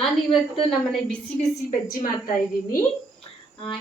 ನಾನು ಇವತ್ತು ನಮ್ಮನೆ ಬಿಸಿ ಬಿಸಿ ಬಜ್ಜಿ ಮಾಡ್ತಾ ಇದ್ದೀನಿ.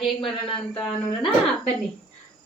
ಹೇಗೆ ಮಾಡೋಣ ಅಂತ ನೋಡೋಣ? ಬನ್ನಿ.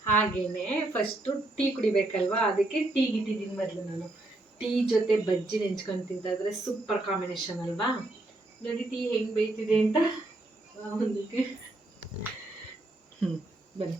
ಹಾಗೇನೆ ಫಸ್ಟು ಟೀ ಕುಡಿಬೇಕಲ್ವಾ? ಅದಕ್ಕೆ ಟೀ ಇಟ್ಟಿದ್ದೀನಿ ಮೊದಲು ನಾನು. ಟೀ ಜೊತೆ ಬಜ್ಜಿ ನೆಂಚ್ಕೊಂಡು ತಿಂತಾಯಿದ್ರೆ ಸೂಪರ್ ಕಾಂಬಿನೇಷನ್ ಅಲ್ವಾ? ನೋಡಿ, ಟೀ ಹೆಂಗೆ ಬೇಯ್ತಿದೆ ಅಂತ. ಒಂದಕ್ಕೆ. ಹ್ಞೂ ಬನ್ನಿ.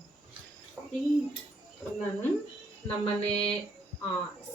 ನಾನು ನಮ್ಮನೆ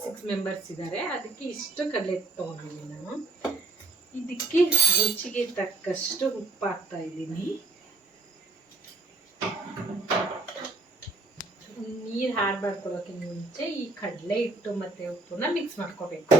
ಸಿಕ್ಸ್ ಮೆಂಬರ್ಸ್ ಇದ್ದಾರೆ. ಅದಕ್ಕೆ ಇಷ್ಟು ಕಡಲೆ ತೊಗೊಂಡಿದ್ದೀನಿ ನಾನು. ಇದಕ್ಕೆ ರುಚಿಗೆ ತಕ್ಕಷ್ಟು ಉಪ್ಪು ಹಾಕ್ತಾ ಇದ್ದೀನಿ. ನೀರು ಹಾರ್ಬಾರ್ಕೊಳ್ಳೋಕ್ಕಿಂತ ಮುಂಚೆ ಈ ಕಡಲೆ ಹಿಟ್ಟು ಮತ್ತು ಉಪ್ಪನ್ನ ಮಿಕ್ಸ್ ಮಾಡ್ಕೋಬೇಕು.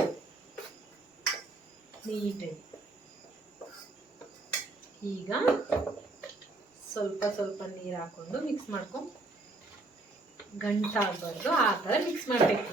ನೀಟಾಗಿ. ಈಗ ಸ್ವಲ್ಪ ಸ್ವಲ್ಪ ನೀರು ಹಾಕೊಂಡು ಮಿಕ್ಸ್ ಮಾಡ್ಕೊಂಡು ಗಂಟಾಗಬಾರ್ದು, ಆ ಥರ ಮಿಕ್ಸ್ ಮಾಡಬೇಕು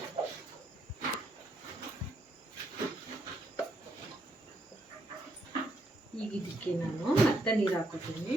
ಈಗ ಇದಕ್ಕೆ ನಾನು ಮತ್ತೆ ನೀರು ಹಾಕೋತೀನಿ ಈ ಯೂಟ್ಯೂಬ್ ಎಲ್ಲರೂ ಚೆನ್ನಾಗಿ ಮಾಡ್ಕೊಂಡು ನಾವು ನಮ್ಮ ಮನೆಯಲ್ಲಂತೂ ಚೆನ್ನಾಗಿ ಮಾಡ್ಕೊಳ್ಳಿ ಈಗ ನಾನು ಮತ್ತೆ ನೀರು ಹಾಕೋತೀನಿ.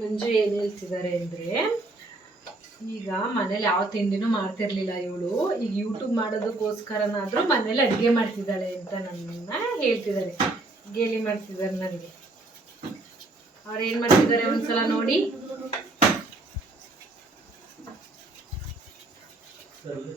ಮಂಜು ಏನು ಹೇಳ್ತಿದ್ದಾರೆ ಅಂದರೆ ಈಗ ಮನೇಲಿ ಯಾವ ತಿಂಡಿನೂ ಮಾಡ್ತಿರ್ಲಿಲ್ಲ ಇವಳು. ಈಗ ಯೂಟ್ಯೂಬ್ ಮಾಡೋದಕ್ಕೋಸ್ಕರನಾದರೂ ಮನೇಲಿ ಅಡುಗೆ ಮಾಡ್ತಿದ್ದಾಳೆ ಅಂತ ನನ್ನ ಹೇಳ್ತಿದ್ದಾರೆ ಗೇಲಿ ಮಾಡ್ತಿದ್ದಾರೆ ನನಗೆ. ಅವ್ರು ಏನು ಮಾಡ್ತಿದ್ದಾರೆ ಒಂದ್ಸಲ ನೋಡಿ.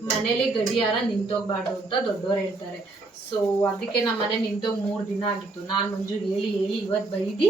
ಮನೇಲಿ ಗಡಿಯಾರ ನಿಂತೋಗ್ಬಾರ್ದು ಅಂತ ದೊಡ್ಡವ್ರು ಹೇಳ್ತಾರೆ. ಸೊ ಅದಕ್ಕೆ ನಮ್ಮ ಮನೆ ನಿಂತೋಗಿ ಮೂರು ದಿನ ಆಗಿತ್ತು. ನಾನು ಮಂಜು ಹೇಳಿ ಹೇಳಿ ಇವತ್ತು ಬೈದಿ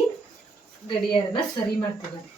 ಗಡಿಯಾರನ ಸರಿ ಮಾಡ್ತಿದ್ದಾರೆ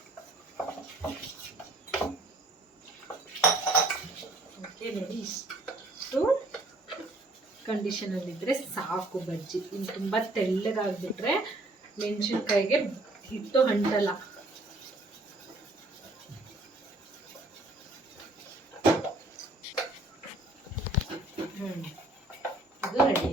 ಓಕೆ ನೋಡಿ ಇಷ್ಟು ಕಂಡೀಷನಲ್ಲಿದ್ದರೆ ಸಾಕು ಬಜ್ಜಿ. ಇನ್ನು ತುಂಬ ತೆಳ್ಳಗಾಗ್ಬಿಟ್ರೆ ಮೆಣಸಿನ್ಕಾಯಿಗೆ ಹಿಟ್ಟು ಅಂಟಲ್ಲ ಇದು. ರೆಡಿ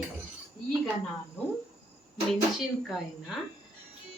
ಈಗ ನಾನು ಮೆಣಸಿನ್ಕಾಯಿನ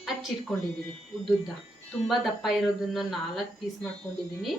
ಹಚ್ಚಿಟ್ಕೊಂಡಿದ್ದೀನಿ ಉದ್ದುದ್ದ. ತುಂಬ ದಪ್ಪ ಇರೋದನ್ನ ನಾಲ್ಕು ಪೀಸ್ ಮಾಡ್ಕೊಂಡಿದ್ದೀನಿ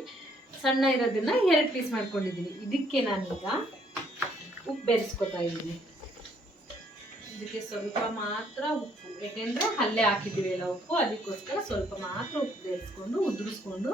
ಸಣ್ಣ ಇರೋದನ್ನ ಎರಡು ಪೀಸ್ ಮಾಡ್ಕೊಂಡಿದ್ದೀನಿ ಇದಕ್ಕೆ ನಾನೀಗ ಉಪ್ಪು ಬೆರೆಸ್ಕೊತಾ ಇದ್ದೀನಿ. ಇದಕ್ಕೆ ಸ್ವಲ್ಪ ಮಾತ್ರ ಉಪ್ಪು. ಯಾಕೆಂದರೆ ಅಲ್ಲೇ ಹಾಕಿದ್ದೀವಿ ಎಲ್ಲ ಉಪ್ಪು. ಅದಕ್ಕೋಸ್ಕರ ಸ್ವಲ್ಪ ಮಾತ್ರ ಉಪ್ಪು ಬೆರೆಸ್ಕೊಂಡು ಉದುರಿಸ್ಕೊಂಡು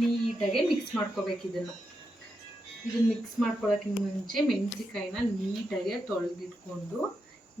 ನೀಟಾಗಿ ಮಿಕ್ಸ್ ಮಾಡ್ಕೋಬೇಕು ಇದನ್ನು. ಇದನ್ನ ಮಿಕ್ಸ್ ಮಾಡ್ಕೊಳ್ಳೋಕ್ಕಿಂತ ಮುಂಚೆ ಮೆಣಸಿಕಾಯಿನ ನೀಟಾಗಿ ತೊಳೆದಿಟ್ಕೊಂಡು,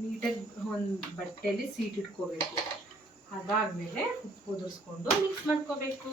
ನೀಟಾಗಿ ಒಂದು ಬಟ್ಟೆಯಲ್ಲಿ ಸೀಟ್ ಇಟ್ಕೋಬೇಕು. ಅದಾದಮೇಲೆ ಉಪ್ಪು ಉದುರಿಸ್ಕೊಂಡು ಮಿಕ್ಸ್ ಮಾಡ್ಕೋಬೇಕು.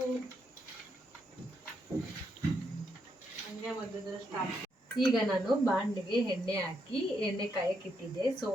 ಹಂಗೆ ಮಧ್ಯದಲ್ಲಿ ಸ್ಟಾರ್ಟ್ ಈಗ ನಾನು ಬಾಂಡಿಗೆ ಎಣ್ಣೆ ಹಾಕಿ, ಎಣ್ಣೆ ಕಾಯಕ್ಕಿಟ್ಟಿದ್ದೆ ಸೊ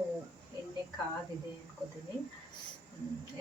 ಎಣ್ಣೆ ಕಾದಿದೆ ಅನ್ಕೋತೀನಿ.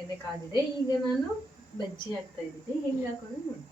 ಎಣ್ಣೆ ಕಾದಿದೆ. ಈಗ ನಾನು ಬಜ್ಜಿ ಹಾಕ್ತಾ ಇದ್ದೀನಿ. ಹೆಂಗೆ ಹಾಕೋದು ನೋಡಿ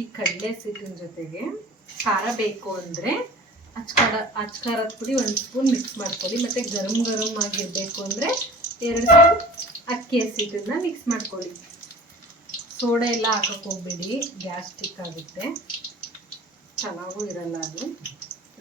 ಈ ಕಡಲೆ ಸಿಟ್ಟಿನ ಜೊತೆಗೆ ಖಾರ ಬೇಕು ಅಂದರೆ ಅಚ್ಕಾರ ಅಚ್ಕಾರದ ಪುಡಿ ಒಂದು ಸ್ಪೂನ್ ಮಿಕ್ಸ್ ಮಾಡ್ಕೊಳ್ಳಿ. ಮತ್ತು ಗರಂ ಗರಮ್ ಆಗಿರಬೇಕು ಅಂದರೆ ಎರಡು ಸ್ಪೂನ್ ಅಕ್ಕಿ ಹಸಿಟ್ಟನ್ನ ಮಿಕ್ಸ್ ಮಾಡ್ಕೊಳ್ಳಿ. ಸೋಡಾ ಎಲ್ಲ ಹಾಕಕ್ಕೆ ಹೋಗ್ಬೇಡಿ ಗ್ಯಾಸ್ಟಿಕ್ ಆಗುತ್ತೆ. ಚೆನ್ನಾಗೂ ಇರಲ್ಲ ಅದು.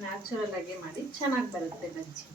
ನ್ಯಾಚುರಲ್ ಆಗಿ ಮಾಡಿ ಚೆನ್ನಾಗಿ ಬರುತ್ತೆ ಬಜ್ಜಿ.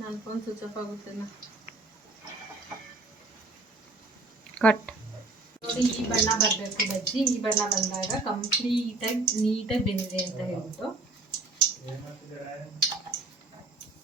ನಾಲ್ಕೊಂದು ಸ್ವಿಚ್ ಆಫ್ ಆಗುತ್ತೇನ ಕಟ್. ಈ ಬಣ್ಣ ಬರಬೇಕು ಬಜ್ಜಿ. ಈ ಬಣ್ಣ ಬಂದಾಗ ಕಂಪ್ಲೀಟಾಗಿ ನೀಟಾಗಿ ಬೆಂದಿದೆ ಅಂತ ಹೇಳ್ಬಿಟ್ಟು.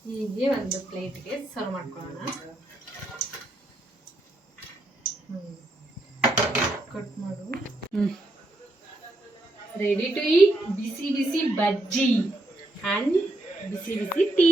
ಹೀಗೆ ಒಂದು ಪ್ಲೇಟ್ಗೆ ಸರ್ವ್ ಮಾಡ್ಕೊಳ್ಳೋಣ. ಕಟ್ ಮಾಡು. ರೆಡಿ ಟು ಈಟ್ ಬಿಸಿ ಬಿಸಿ ಬಜ್ಜಿ ಆ್ಯಂಡ್ ಬಿಸಿ ಬಿಸಿ ಟೀ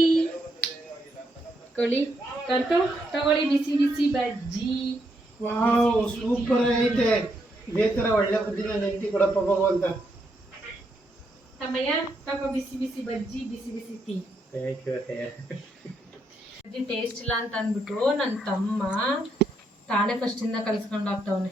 ಕೊಳ್ಳಿ ಕರ್ಕೊ ತಗೊಳ್ಳಿ ಬಿಸಿ ಬಿಸಿ ಬಜ್ಜಿ. ವಾವ್ ಸೂಪರ್ ಐತೆ. ಇದೇ ತರ ಒಳ್ಳೆ ಬುದ್ಧಿನ ನೆನ್ತಿ ಕೊಡಪ್ಪ ಭಗವಂತ ತಮ್ಮಯ್ಯ ತಪ್ಪ ಬಿಸಿ ಬಿಸಿ ಬಜ್ಜಿ ಬಿಸಿ ಬಿಸಿ ಟೀ. ಬಜ್ಜಿ ಟೇಸ್ಟ್ ಇಲ್ಲ ಅಂತ ಅಂದ್ಬಿಟ್ಟು ನನ್ನ ತಮ್ಮ ತಾನೇ ಫಸ್ಟಿಂದ ಕಲಿಸ್ಕೊಂಡು ಹಾಕ್ತವನೆ.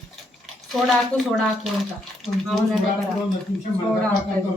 ಸೋಡಾ ಹಾಕು ಸೋಡಾ ಹಾಕು ಅಂತ. ಅವನ ಬರ. ಒಂದು ನಿಮಿಷ ಸೋಡಾ ಹಾಕ್ತಾ.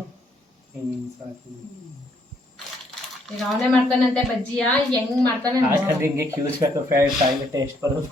ಈಗ ಅವನೇ ಮಾಡ್ತಾನಂತೆ ಬಜ್ಜಿಯ ಹೆಂಗ್ ಮಾಡ್ತಾನೆ ಹಾಕದ್ ಹಿಂಗೆ ಕಿವಿಸ್ಬೇಕು ಫ್ರೆಂಡ್ಸ್ ಅಲ್ಲಿ ಟೇಸ್ಟ್ ಬರೋದು.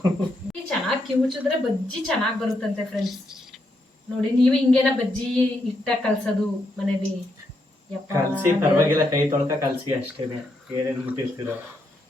ಚೆನ್ನಾಗಿ ಕಿವುಚಿದ್ರೆ ಬಜ್ಜಿ ಚೆನ್ನಾಗಿ ಬರುತ್ತಂತೆ ಫ್ರೆಂಡ್ಸ್ ನೋಡಿ ನೀವು ಹಿಂಗೇನ ಬಜ್ಜಿ ಇಟ್ಟ ಕಲ್ಸೋದು ಮನೇಲಿ. ಯಪ್ಪ. ಕಲ್ಸಿ ಪರವಾಗಿಲ್ಲ ಕೈ ತೊಳ್ಕ ಕಲ್ಸಿ ಅಷ್ಟೇನೆ ಏನೇನ್ ಮುಟ್ಟಿರ್ತೀರೋ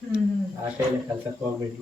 ಹ್ಮ್. ಆ ಕೈಲೇ ಕಲ್ಸಕ್ ಹೋಗ್ಬೇಡಿ.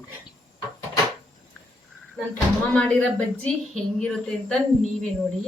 ನನ್ನ ತಮ್ಮ ಮಾಡಿರೋ ಬಜ್ಜಿ ಹೆಂಗಿರುತ್ತೆ ಅಂತ ನೀವೇ ನೋಡಿ.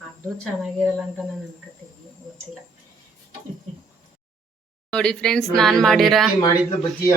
ಅದು ಚೆನ್ನಾಗಿರಲ್ಲ ಅಂತ ನಾನು ಅನ್ಕೋತೀನಿ. ಗೊತ್ತಿಲ್ಲ. ನೋಡಿ ಫ್ರೆಂಡ್ಸ್ ನಾನು ಮಾಡಿರ ಮಾಡಿದ್ಲು ಬಜ್ಜಿಯ.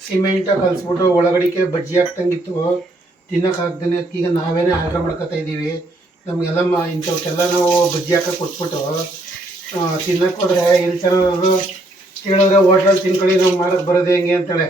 ಸಿಮೆಂಟ್ ಕಲ್ಸ್ಬಿಟ್ಟು ಒಳಗಡಿಕೆ ಬಜ್ಜಿ ಹಾಕ್ತಂಗಿತ್ತು ತಿನ್ನಕ್ ಆಗ್ದೇನೆ ಈಗ ನಾವೇನೇ ಆರ್ಡರ್ ಮಾಡ್ಕೊತಾ ಇದೀವಿ. ನಮ್ಗೆಲ್ಲ ಇಂಥವಕ್ಕೆಲ್ಲ ನಾವು ಬಜ್ಜಿ ಹಾಕಕ್ ಕೊಟ್ಬಿಟ್ಟು ತಿನ್ನಕ್ ಹೋದ್ರೆ ಎಲ್ಲಿ ಚೆನ್ನಾದ್ರು ಕೇಳಿದ್ರೆ ಹೋಟ್ಲಲ್ಲಿ ತಿನ್ಕೊಳ್ಳಿ ನಾವು ಮಾಡಕ್ ಬರೋದು ಹೆಂಗೆ ಅಂತೇಳಿ.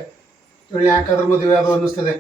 ಇವ್ಳು ಯಾಕಾದ್ರೂ ಮದುವೆ ಅದು ಅನ್ನಿಸ್ತದೆ.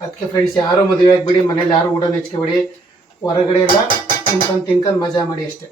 ಅದಕ್ಕೆ ಫ್ರೆಂಡ್ಸ್ ಯಾರು ಮದುವೆ ಆಗ್ಬಿಡಿ ಮನೇಲಿ ಯಾರು ಊಟ ಹೆಚ್ಕೊಬೇಡಿ. ಹೊರಗಡೆ ಎಲ್ಲ ತಿನ್ಕೊಂಡು ತಿನ್ಕೊಂಡು ಮಜಾ ಮಾಡಿ ಅಷ್ಟೇ.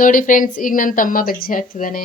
ನೋಡಿ ಫ್ರೆಂಡ್ಸ್ ಈಗ ನನ್ನ ತಮ್ಮ ಬಜ್ಜಿ ಹಾಕ್ತಿದ್ದಾನೆ.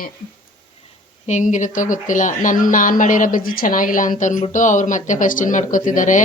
ಹೆಂಗಿರುತ್ತೋ ಗೊತ್ತಿಲ್ಲ. ನನ್ನ ನಾನು ಮಾಡಿರೋ ಬಜ್ಜಿ ಚೆನ್ನಾಗಿಲ್ಲ ಅಂತ ಅಂದ್ಬಿಟ್ಟು ಅವ್ರು ಮತ್ತೆ ಫಸ್ಟ್ ಏನು ಮಾಡ್ಕೋತಿದ್ದಾರೆ?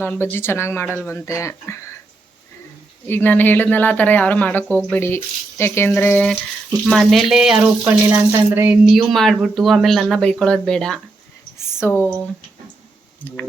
ನಾನು ಬಜ್ಜಿ ಚೆನ್ನಾಗಿ ಮಾಡಲ್ವಂತೆ. ಈಗ ನಾನು ಹೇಳಿದ್ನಲ್ಲ, ಆ ಥರ ಯಾರು ಮಾಡೋಕ್ಕೆ ಹೋಗ್ಬೇಡಿ. ಯಾಕೆಂದರೆ ಮನೇಲೇ ಯಾರು ಒಪ್ಕೊಂಡಿಲ್ಲ ಅಂತಂದರೆ ನೀವು ಮಾಡಿಬಿಟ್ಟು ಆಮೇಲೆ ನನ್ನ ಬೈಕೊಳ್ಳೋದು ಬೇಡ. ಸೊ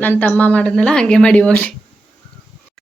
ನನ್ನ ತಮ್ಮ ಮಾಡಿದ್ನಲ್ಲ, ಹಾಗೆ ಮಾಡಿ ಹೋಗ್ಲಿ.